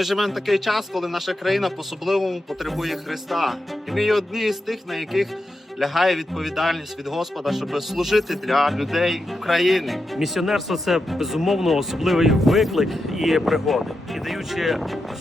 Ми живемо в такий час, коли наша країна по-особливому потребує Христа. І ми є одні з тих, на яких лягає відповідальність від Господа, щоб служити для людей України. Місіонерство це безумовно особливий виклик і пригоди. І даючи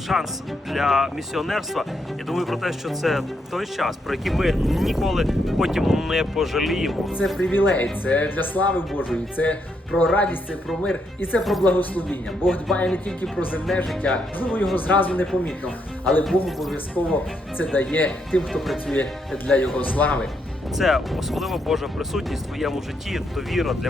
шанс для місіонерства, я думаю про те, що це той час, про який ми ніколи потім не пожаліємо. Це привілей, це для слави Божої, це про радість, це про мир і це про благословіння. Бог дбає не тільки про земне життя, можливо, його зразу не помітно, але Бог обов'язково це дає тим, хто працює для його слави. Це особлива Божа присутність в твоєму житті, довіра для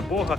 Бога.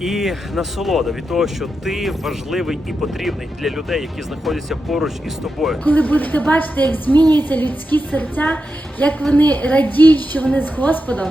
І насолода від того, що ти важливий і потрібний для людей, які знаходяться поруч із тобою. Коли будете бачити, як змінюються людські серця, як вони радіють, що вони з Господом,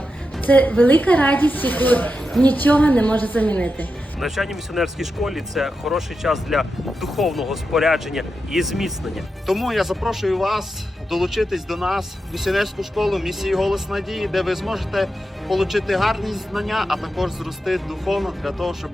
це велика радість, яку нічого не може замінити. Навчання в місіонерській школі це хороший час для духовного спорядження і зміцнення. Тому я запрошую вас долучитись до нас в місіонерську школу місії Голос Надії, де ви зможете отримати гарні знання, а також зрости духовно для того, щоб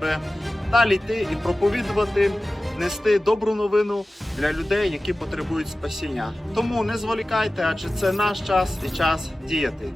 далі йти і проповідувати, нести добру новину для людей, які потребують спасіння. Тому не зволікайте, адже це наш час і час діяти.